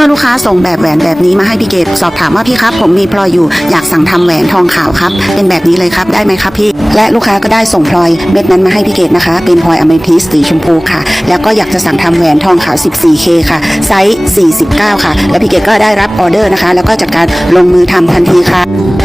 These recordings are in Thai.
มื่อลูกค้าส่งแบบแหวนแบบนี้มาให้พี่เกดสอบถามว่าพี่ครับ ผมมีพลอยอยู่อยากสั่งทำแหวนทองขาวครับ เป็นแบบนี้เลยครับได้ไหมครับพี่ และลูกค้าก็ได้ส่งพลอยเม็ดนั้นมาให้พี่เกดนะคะ เป็นพลอยอเมทิสสีชมพูค่ะ แล้วก็อยากจะสั่งทำแหวนทองขาว 14K ค่ะไซส์ 49 ค่ะ แล้วพี่เกดก็ได้รับออเดอร์นะคะ แล้วก็จากการลงมือทำทันทีค่ะ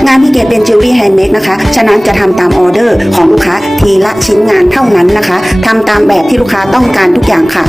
งานพี่เกดเป็นจิวเวลรี่แฮนด์เมดนะคะฉะนั้นจะทำตามออเดอร์ของลูกค้า ละชิ้นงานเท่านั้นนะคะทำตามแบบที่ลูกค้าต้องการทุกอย่างค่ะ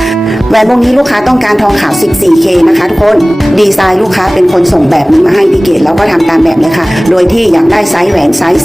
แหวนวงนี้ลูกค้าต้องการทองขาว 14K นะคะทุกคนดีไซน์ลูกค้าเป็นคนส่งแบบนี้มาให้พี่เกดแล้วก็ทำตามแบบเลยค่ะ โดยที่อยากได้ไซส์แหวนไซส์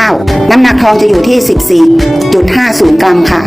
49 น้ำหนักทองจะอยู่ที่ 14.50 กรัมค่ะ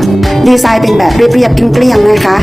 ดีไซน์เป็นแบบเรียบๆเกลี้ยงๆนะคะ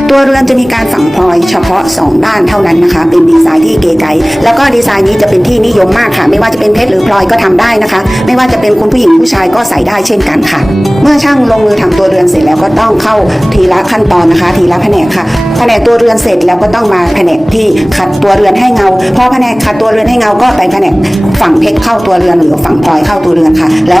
ตัวเรือนจะมีการฝังพลอยเฉพาะ 2 ด้านเท่านั้นนะคะ เป็นดีไซน์ที่เก๋ไก๋แล้วก็ดีไซน์นี้จะเป็นที่นิยมมากค่ะ ไม่ว่าจะเป็นเพชรหรือพลอยก็ทำได้นะคะ ไม่ว่าจะเป็นคุณผู้หญิงผู้ชายก็ใส่ได้เช่นกันค่ะ เมื่อช่างลงมือทำตัวเรือนเสร็จแล้วก็ต้องเข้าทีละขั้นตอนนะคะ ทีละแผนกค่ะแผนกตัวเรือนเสร็จแล้วก็ต้องมาแผนกที่ขัดตัวเรือนให้เงาพอแผนกขัดตัวเรือนให้เงาก็ไปแผนกฝั่งเพชรเข้าตัวเรือนหรือฝั่งพลอยเข้าตัวเรือนค่ะ แล้ว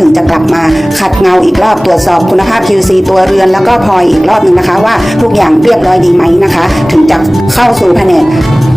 ถึงจะกลับมาขัดเงาอีกรอบตรวจสอบคุณภาพ QC ตัวเรือนแล้วก็พลอยอีกรอบหนึงนะคะว่าทุกอย่างเรียบร้อยดีไหมนะคะ ถึงจะเข้าสู่แผนก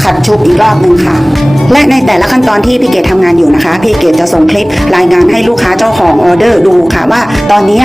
ขัดชุบอีกรอบหนึ่งค่ะ และในแต่ละขั้นตอนที่พี่เกดทำงานอยู่นะคะ พี่เกดจะส่งคลิปรายงานให้ลูกค้าเจ้าของออเดอร์ดูค่ะว่าตอนนี้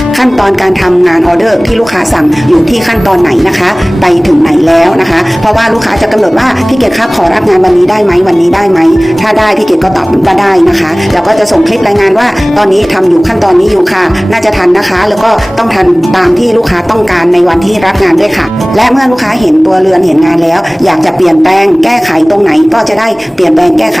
ขั้นตอนการทำงานออเดอร์ที่ลูกค้าสั่งอยู่ที่ขั้นตอนไหนนะคะ ไปถึงไหนแล้วนะคะ เพราะว่าลูกค้าจะกำหนดว่าพี่เกดครับขอรับงานวันนี้ได้ไหมวันนี้ได้ไหมถ้าได้พี่เกดก็ตอบว่าได้นะคะแล้วก็จะส่งคลิปรายงานว่า ตอนนี้ทำอยู่ขั้นตอนนี้อยู่ค่ะ น่าจะทันนะคะ แล้วก็ต้องทันตามที่ลูกค้าต้องการในวันที่รับงานด้วยค่ะ และเมื่อลูกค้าเห็นตัวเรือนเห็นงานแล้ว อยากจะเปลี่ยนแปลงแก้ไขตรงไหนก็จะได้เปลี่ยนแปลงแก้ไข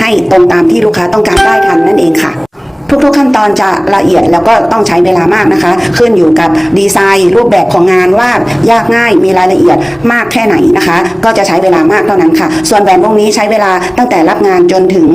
ให้ตรงตามที่ลูกค้าต้องการได้ทันนั่นเองค่ะ ทุกๆขั้นตอนจะละเอียดแล้วก็ต้องใช้เวลามากนะคะ ขึ้นอยู่กับดีไซน์ รูปแบบของงานว่ายากง่ายมีรายละเอียดมากแค่ไหนนะคะ ก็จะใช้เวลามากเท่านั้นค่ะ ส่วนแหวนวงนี้ใช้เวลาตั้งแต่รับงานจนถึง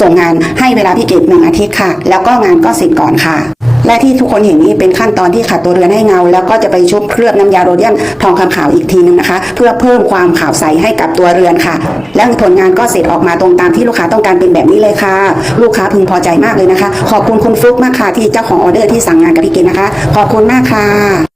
ส่งงานให้เวลาพี่เกดหนึ่งอาทิตย์ค่ะ แล้วก็งานก็เสร็จก่อนค่ะ และที่ทุกคนเห็นนี้เป็นขั้นตอนที่ขัดตัวเรือนให้เงา แล้วก็จะไปชุบเคลือบน้ำยาโรเดียมทองคำขาวอีกทีนึงนะคะ เพื่อเพิ่มความขาวใสให้กับตัวเรือนค่ะ และผลงานก็เสร็จออกมาตรงตามที่ลูกค้าต้องการเป็นแบบนี้เลยค่ะ ลูกค้าพึงพอใจมากเลยนะคะ ขอบคุณคุณฟลุกมากค่ะที่เจ้าของออเดอร์ที่สั่งงานกับพี่เกดนะคะ ขอบคุณมากค่ะ